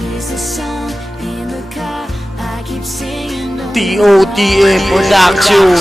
Here's the car. I Production.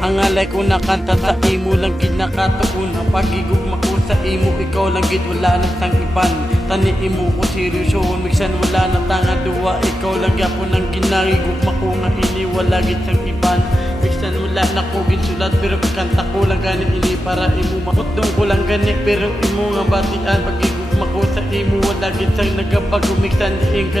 Ang alay ko nakanta sa imo lang ginakatuon Ang pagigugma ko sa imo ikaw lang gid wala na sang iban. Tani imo ko seryosohon Miksan wala na tanga duwa. Ikaw lang yapon ang ginagigugma ko nga ini wala gid sang iban Miksan wala na ko gid sulat pero kanta ko lang gani ini para imo makutong ko lang gani pero imo nga batian. Pagigugma ko sa imo wala nagabago Miksan diin ka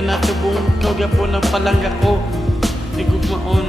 na tubong ikaw yapon ang palangga ko. Igugmaon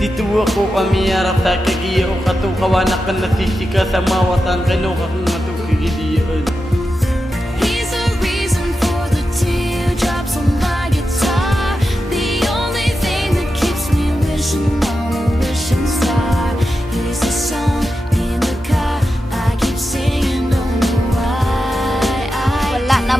dito ako amiyarap sa kagiya o katukawanak ka nasisika sa mawatan. Kano ka kung matukigidiyaan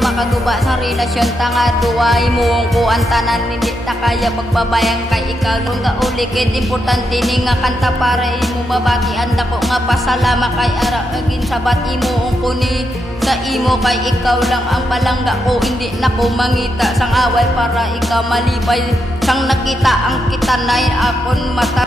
makaguba sa relasyon Tanga duway mo ang kuan tanan Hindi ta kaya pagbabayang kay ikaw. Nung nga ulikid importante ni nga kanta Para imo mabatian Dako nga pasalama kay ara agin sabat imo ang kuni Sa imo kay ikaw lang ang palangga ko. Hindi na ko mangita sang away Para ikaw malipay Sang nakita ang kitanay akon mata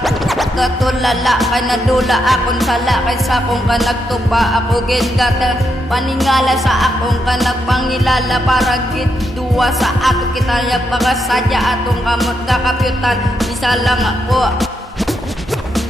Katulala kay nadula akon sala Kay sa akong ka nagtupa. Ako gin gata paningala sa akong ka nagpangilala Para git duwa sa ato. Kita ya baka sadya atong kamot kakapyutan Isa lang ako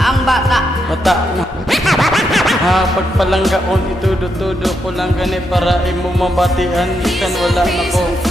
ang bata. Mata na. Ha pagpalanggaon itudo-tudo ko lang gani para imo mabatian. Ikan wala na ko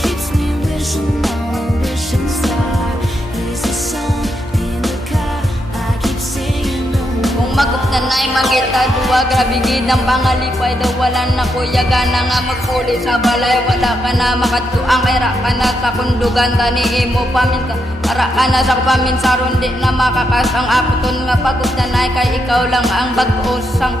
mangita duwa Grabe gid ang pangalipay daw wala na kuya gana nga magpuli sa balay. Wala ka na makatuang kaya ka na sa kundugan Tani imo paminta. Para ka na sa paminsaron di na makakasang aputon nga pagod na na'y kay ikaw lang ang bag-usang.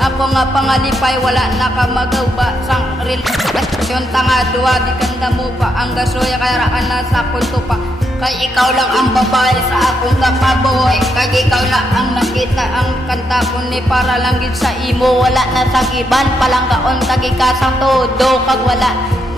Ako nga pangalipay wala na ka magawa sang relasyon. Tanga duwa di kanda mo pa ang gasoya kaya ka na sa kunto pa kay ikaw lang ang babae sa akong kapaboy. Kay ikaw lang ang nakita ang kanta ko ni para lang gid sa imo. Wala na sa iban palanggaon tagikasang todo kag wala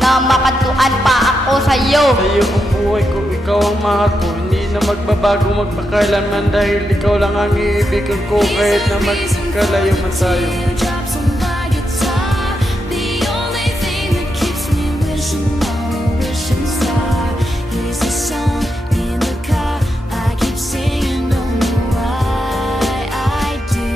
na makatuan pa ako sa iyo Sa iyo ang buhay ko, ikaw ang mahal ko. Hindi na magbabago magpakailanman Dahil ikaw lang ang iibigin ko. Kahit na magkalayo man tayo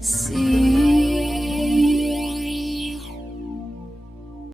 Se